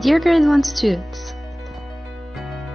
Dear Grade 1 students,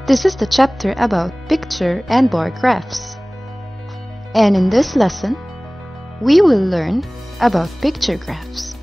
this is the chapter about picture and bar graphs. And in this lesson, we will learn about picture graphs.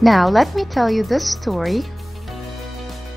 Now let me tell you this story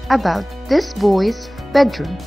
about this boy's bedroom.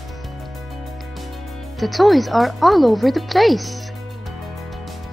The toys are all over the place.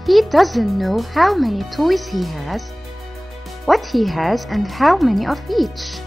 He doesn't know how many toys he has, what he has, and how many of each.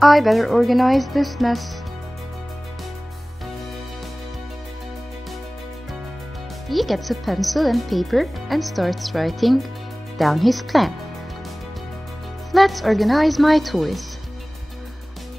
I better organize this mess. He gets a pencil and paper and starts writing down his plan. Let's organize my toys.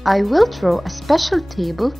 I will draw a special table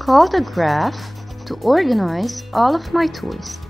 called a graph to organize all of my toys.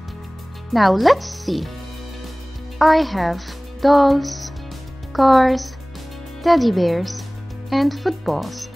Now let's see. I have dolls, cars, teddy bears, and footballs.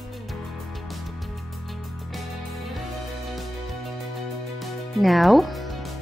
Now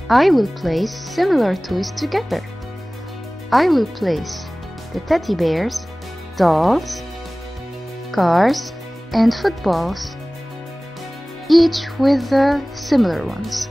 I will place similar toys together. I will place the teddy bears, dolls, cars, and footballs, each with the similar ones.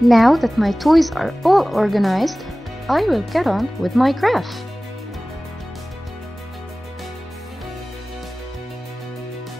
Now that my toys are all organized, I will get on with my graph.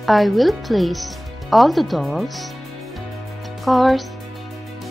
I will place all the dolls, cars,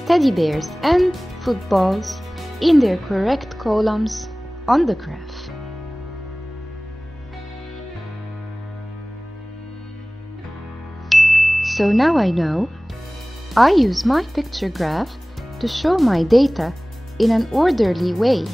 teddy bears and footballs in their correct columns on the graph. So now I know I use my picture graph to show my data in an orderly way.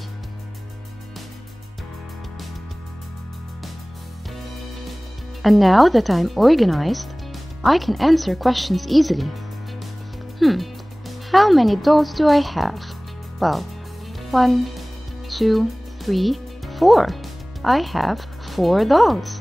And now that I'm organized, I can answer questions easily. Hmm, how many dolls do I have? Well, one, two, three, four. I have four dolls.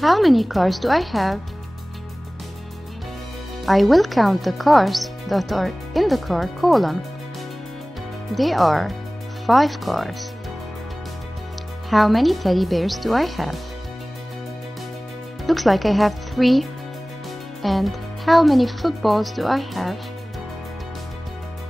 How many cars do I have? I will count the cars that are in the car column. They are five cars. How many teddy bears do I have? Looks like I have three. And how many footballs do I have?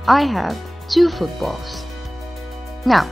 I have two footballs. Now,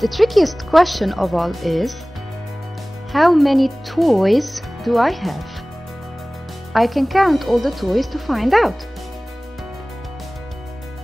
the trickiest question of all is how many toys do I have? I can count all the toys to find out.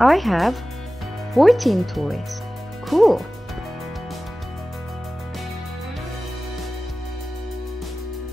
I have 14 toys. Cool.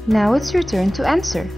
Now it's your turn to answer.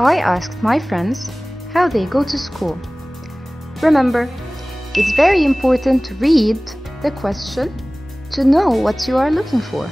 I asked my friends how they go to school. Remember, it's very important to read the question to know what you are looking for.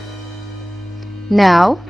Now,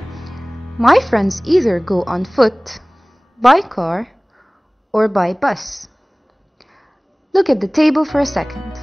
my friends either go on foot, by car, or by bus. Look at the table for a second.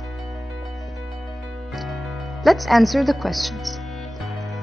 Let's answer the questions.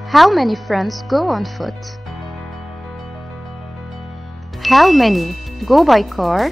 How many friends go on foot? How many go by car?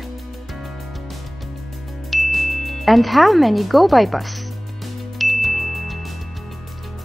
And how many go by bus?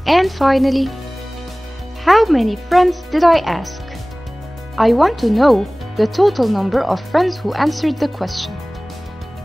And finally, how many friends did I ask? I want to know the total number of friends who answered the question.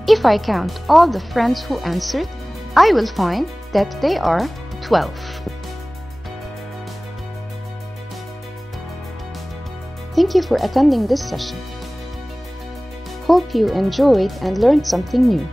If I count all the friends who answered, I will find that they are 12. Thank you for attending this session. Hope you enjoyed and learned something new.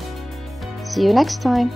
See you next time.